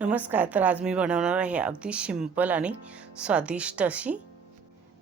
नमस्कार तर आज मी बनवणार आहे अगदी सिंपल आणि स्वादिष्ट अशी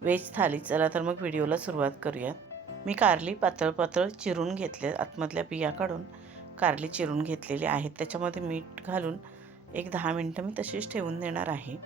वेज थाली. चला तर मग व्हिडिओला सुरुवात करूयात. मी कारली पातळ पातळ चिरून घेतले आतमधल्या बिया काढून कारली चिरून घेतलेली आहेत. त्याच्यामध्ये मीठ घालून एक दहा मिनटं मी तशीच ठेवून देणार आहे.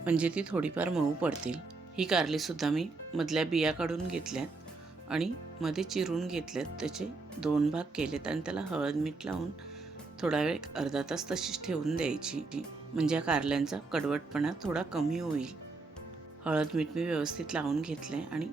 म्हणजे ती थोडीफार मऊ पडतील. ही कारलीसुद्धा मी मधल्या बिया काढून घेतल्यात आणि मध्ये चिरून घेतल्यात. त्याचे दोन भाग केलेत आणि त्याला हळद मीठ लावून थोडा वेळ अर्धा तास तशीच ठेवून द्यायची. म्हणजे कारल्यांचा कडवटपणा थोडा कमी होईल. हळद मीठ मी व्यवस्थित लावून घेतलं आहे आणि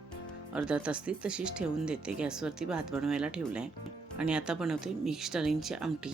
अर्धा तास ती तशीच ठेवून देते. गॅसवरती भात बनवायला ठेवला आहे आणि आता बनवते मिक्स डाळींची आमटी.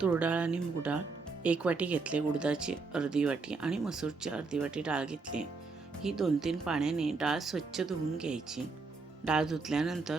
तुरडाळ आणि मूगडाळ. एक वाटी घेतले उडदाची अर्धी वाटी आणि मसूरची अर्धी वाटी डाळ घेतली ही दोन तीन पाण्याने डाळ स्वच्छ धुवून घ्यायची. डाळ धुतल्यानंतर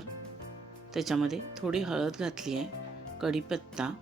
त्याच्यामध्ये थोडी हळद घातली आहे कढीपत्ता.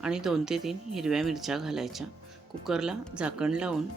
आणि दोन ते तीन हिरव्या मिरच्या घालायच्या. कुकरला झाकण लावून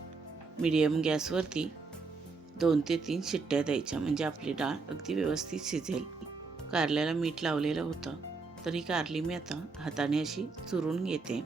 मिडियम गॅसवरती दोन ते तीन शिट्ट्या द्यायच्या. म्हणजे आपली डाळ अगदी व्यवस्थित शिजेल. कारल्याला मीठ लावलेलं होतं तर ही कारली मी आता हाताने अशी चुरून घेते.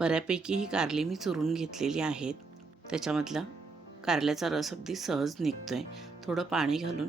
बऱ्यापैकी ही कारली मी चुरून घेतलेली आहेत. त्याच्यामधला कारल्याचा रस अगदी सहज निघतो आहे थोडं पाणी घालून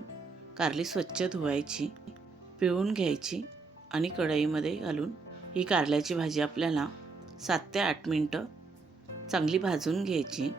कारली स्वच्छ धुवायची पिळून घ्यायची आणि कढईमध्ये घालून ही कारल्याची भाजी आपल्याला सात ते आठ मिनटं चांगली भाजून घ्यायची.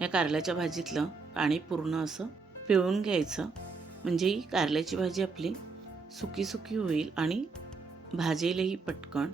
या कारल्याच्या भाजीतलं पाणी पूर्ण असं पिळून घ्यायचं. म्हणजे ही कारल्याची भाजी आपली सुकी सुकी होईल आणि भाजेलही पटकन.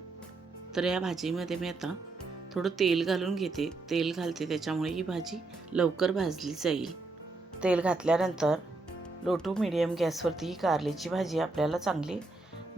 तर या भाजीमध्ये मी आता थोडं तेल घालून घेते. तेल घालते त्याच्यामुळे ही भाजी लवकर भाजली जाईल. तेल घातल्यानंतर लो टू मिडियम गॅसवरती ही कारल्याची भाजी आपल्याला चांगली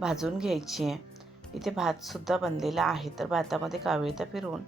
भाजून घ्यायची आहे. इथे भातसुद्धा बनलेला आहे. तर भातामध्ये कावळीता फिरवून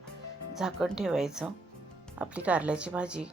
झाकण ठेवायचं. आपली कारल्याची भाजी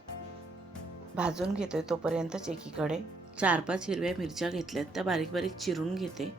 भाजून घेतोय तोपर्यंतच एकीकडे चार पाच हिरव्या मिरच्या घेतल्यात. त्या बारीक बारीक चिरून घेते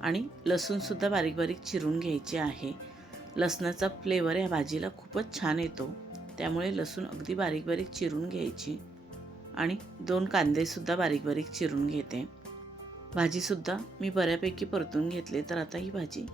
आणि लसूणसुद्धा बारीक बारीक चिरून घ्यायचे आहे. लसणाचा फ्लेवर या भाजीला खूपच छान येतो. त्यामुळे लसूण अगदी बारीक बारीक चिरून घ्यायची आणि दोन कांदेसुद्धा बारीक बारीक चिरून घेते. भाजीसुद्धा मी बऱ्यापैकी परतून घेतले. तर आता ही भाजी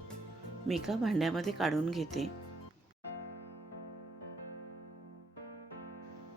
मी एका भांड्यामध्ये काढून घेते.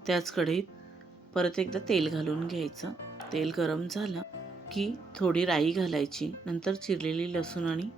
त्याच कढईत परत एकदा तेल घालून घ्यायचं. तेल गरम झालं की थोडी राई घालायची नंतर चिरलेली लसूण आणि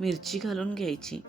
मिरची घालून घ्यायची.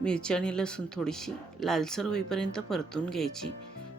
मिरची आणि लसूण थोडीशी लालसर होईपर्यंत परतून घ्यायची.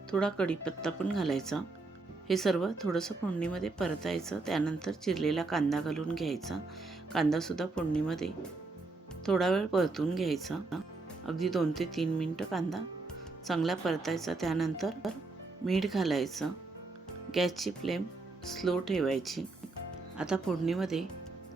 थोडा कढीपत्ता पण घालायचा. हे सर्व थोडंसं फोडणीमध्ये परतायचं. त्यानंतर चिरलेला कांदा घालून घ्यायचा. कांदासुद्धा फोडणीमध्ये थोडा वेळ परतून घ्यायचा. अगदी दोन ते तीन मिनटं कांदा चांगला परतायचा. त्यानंतर मीठ घालायचं. गॅसची फ्लेम स्लो ठेवायची. आता फोडणीमध्ये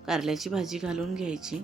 कारल्याची भाजी घालून घ्यायची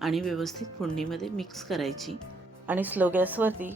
आणि व्यवस्थित फोडणीमध्ये मिक्स करायची. आणि स्लो गॅसवरती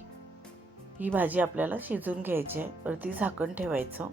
ही भाजी आपल्याला शिजून घ्यायची आहे. वरती झाकण ठेवायचं.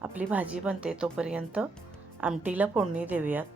आपली भाजी बनते तोपर्यंत आमटीला फोडणी देऊयात.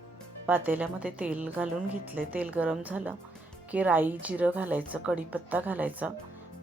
पातेल्यामध्ये तेल घालून घेतले तेल गरम झालं की राई जिरं घालायचं कढीपत्ता घालायचा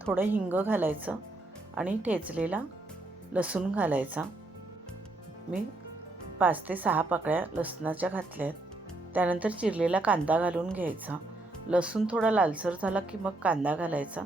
थोडं हिंग घालायचं आणि ठेचलेला लसूण घालायचा. मी पाच ते सहा पाकळ्या लसणाच्या घातल्या आहेत. त्यानंतर चिरलेला कांदा घालून घ्यायचा. लसूण थोडा लालसर झाला की मग कांदा घालायचा.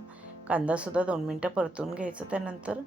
कांदासुद्धा दोन मिनटं परतून घ्यायचा. त्यानंतर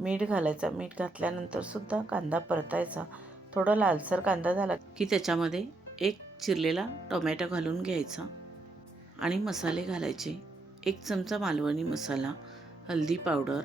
मीठ घालायचं. मीठ घातल्यानंतरसुद्धा कांदा परतायचा. थोडा लालसर कांदा झाला की त्याच्यामध्ये एक चिरलेला टोमॅटो घालून घ्यायचा आणि मसाले घालायचे. एक चमचा मालवणी मसाला हल्दी पावडर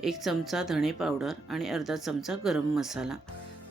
एक चमचा धणे पावडर आणि अर्धा चमचा गरम मसाला.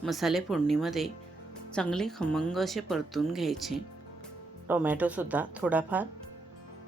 मसाले फोडणीमध्ये चांगले खमंग असे परतून घ्यायचे. टोमॅटोसुद्धा थोडाफार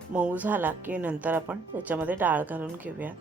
मऊ झाला की नंतर आपण त्याच्यामध्ये डाळ घालून घेऊया.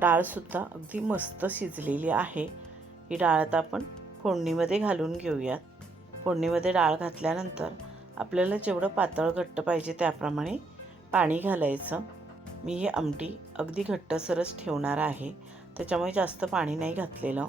डाळसुद्धा अगदी मस्त शिजलेली आहे. ही डाळ आता आपण फोडणीमध्ये घालून घेऊयात. फोडणीमध्ये डाळ घातल्यानंतर आपल्याला जेवढं पातळ घट्ट पाहिजे त्याप्रमाणे पाणी घालायचं. मी ही आमटी अगदी घट्टसरच ठेवणार आहे. त्याच्यामुळे जास्त पाणी नाही घातलेलं.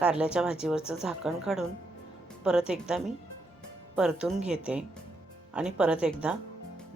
कारल्याच्या भाजीवरचं झाकण काढून परत एकदा मी परतून घेते. आणि परत एकदा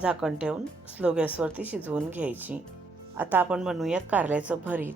झाकण ठेवून स्लो गॅसवरती शिजवून घ्यायची. आता आपण बनवूयात कारल्याचं भरीत.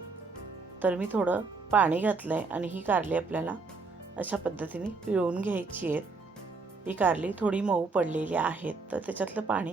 तर मी थोडं पाणी घातलं आहे आणि ही कारली आपल्याला अशा पद्धतीने पिळून घ्यायची आहेत. ही कारली थोडी मऊ पडलेली आहेत तर त्याच्यातलं पाणी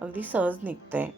अगदी सहज निघतं आहे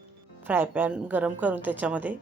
फ्राय पॅन गरम करून त्याच्यामध्ये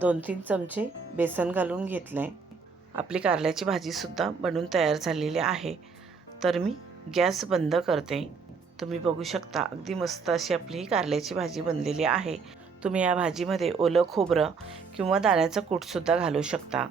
दोन तीन चमचे बेसन घालून घेतलं आहे आपली कारल्याची भाजीसुद्धा बनून तयार झालेली आहे. तर मी गॅस बंद करते. तुम्ही बघू शकता अगदी मस्त अशी आपली ही कारल्याची भाजी बनलेली आहे. तुम्ही या भाजीमध्ये ओलं खोबरं किंवा दाण्याचं कूटसुद्धा घालू शकता.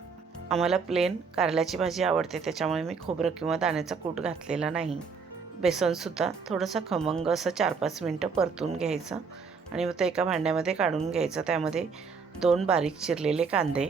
आम्हाला प्लेन कारल्याची भाजी आवडते त्याच्यामुळे मी खोबरं किंवा दाण्याचा कूट घातलेला नाही. बेसनसुद्धा थोडंसं खमंग असं चार पाच मिनटं परतून घ्यायचं आणि मग ते एका भांड्यामध्ये काढून घ्यायचं. त्यामध्ये दोन बारीक चिरलेले कांदे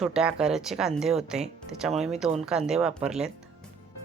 छोट्या आकाराचे कांदे होते त्याच्यामुळे मी दोन कांदे वापरलेत.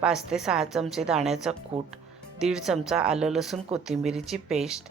पाच ते सहा चमचे दाण्याचा कूट दीड चमचा आलं लसूण कोथिंबिरीची पेस्ट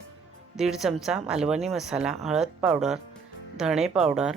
दीड चमचा मालवणी मसाला हळद पावडर धणे पावडर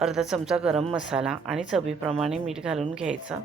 अर्धा चमचा गरम मसाला आणि चवीप्रमाणे मीठ घालून घ्यायचं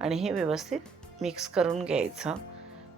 आणि हे व्यवस्थित मिक्स करून घ्यायचं.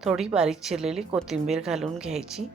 थोडी बारीक चिरलेली कोथिंबीर घालून घ्यायची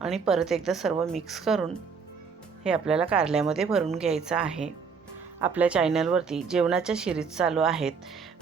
आणि परत एकदा सर्व मिक्स करून हे आपल्याला कारल्यामध्ये भरून घ्यायचं आहे. आपल्या चॅनलवरती जेवणाच्या शिरीज चालू आहेत.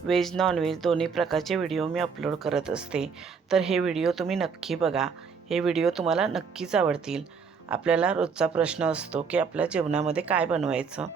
व्हेज नॉनव्हेज दोन्ही प्रकारचे व्हिडिओ मी अपलोड करत असते. तर हे व्हिडिओ तुम्ही नक्की बघा. हे व्हिडिओ तुम्हाला नक्कीच आवडतील. आपल्याला रोजचा प्रश्न असतो की आपल्या जेवणामध्ये काय बनवायचं?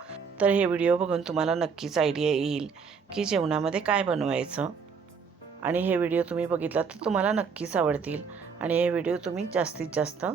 तर हे व्हिडिओ बघून तुम्हाला नक्कीच आयडिया येईल की जेवणामध्ये काय बनवायचं? आणि हे व्हिडिओ तुम्ही बघितला तर तुम्हाला नक्कीच आवडतील. आणि हे व्हिडिओ तुम्ही जास्तीत जास्त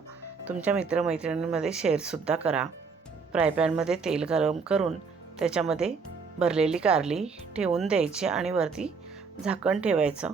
तुमच्या मित्रमैत्रिणींमध्ये शेअरसुद्धा करा. फ्रायपॅनमध्ये तेल गरम करून त्याच्यामध्ये भरलेली कारली ठेवून द्यायची आणि वरती झाकण ठेवायचं.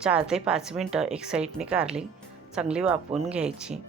चार ते पाच मिनटं एक साईडने कारली चांगली वापरून घ्यायची.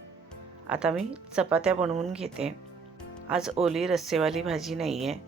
आता मी चपात्या बनवून घेते. आज ओली रस्सेवाली भाजी नाही आहे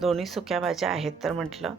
दोन्ही सुक्या भाज्या आहेत तर म्हटलं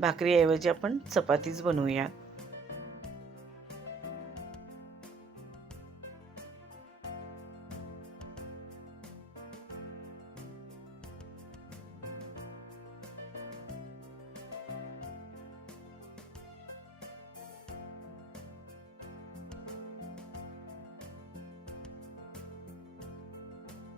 भाकरीऐवजी आपण चपातीच बनवूया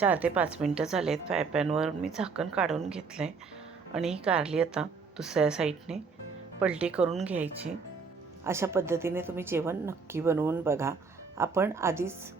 चार ते पाच मिनटं झालेत फ्राय पॅनवर मी झाकण काढून घेतलं आहे आणि ही कारली आता दुसऱ्या साईडने पलटी करून घ्यायची. अशा पद्धतीने तुम्ही जेवण नक्की बनवून बघा. आपण आधीच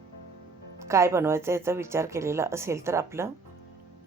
काय बनवायचं याचा विचार केलेला असेल तर आपलं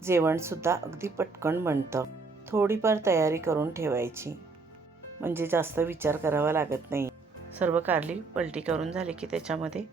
जेवणसुद्धा अगदी पटकन बनतं. थोडीफार तयारी करून ठेवायची. म्हणजे जास्त विचार करावा लागत नाही. सर्व कारली पलटी करून झाली की त्याच्यामध्ये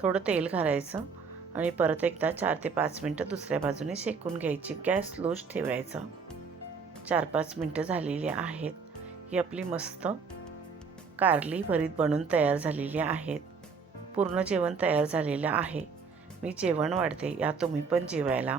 थोडं तेल घालायचं. आणि परत एकदा चार ते पाच मिनटं दुसऱ्या बाजूने शेकून घ्यायची. गॅस लोज ठेवायचा. चार पाच मिनटं झालेली आहेत. ही आपली मस्त कारली भरीत बनून तयार झालेली आहेत. पूर्ण जेवण तयार झालेलं आहे. मी जेवण वाढते या तुम्ही पण जेवायला.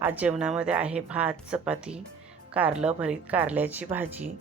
आज जेवणामध्ये आहे भात चपाती कारलं भरीत कारल्याची भाजी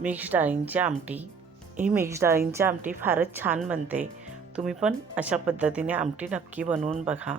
मिक्स डाळींची आमटी. ही मिक्स डाळींची आमटी फारच छान बनते. तुम्ही पण अशा पद्धतीने आमटी नक्की बनवून बघा.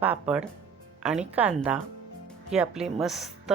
पापड आणि कांदा ही आपली मस्त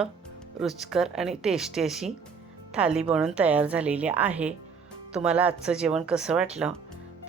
रुचकर आणि टेस्टी अशी थाली बनवून तयार झालेली आहे. तुम्हाला आजचं जेवण कसं वाटलं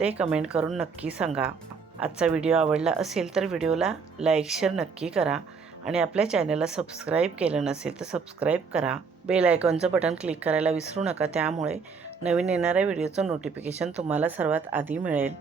ते कमेंट करून नक्की सांगा. आजचा व्हिडिओ आवडला असेल तर व्हिडिओला लाईक शेअर नक्की करा. आणि आपल्या चॅनलला सबस्क्राईब केलं नसेल तर सबस्क्राईब करा. बेल आयकॉनचं बटन क्लिक करायला विसरू नका. त्यामुळे नवीन येणाऱ्या व्हिडिओचं नोटिफिकेशन तुम्हाला सर्वात आधी मिळेल.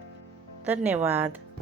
धन्यवाद.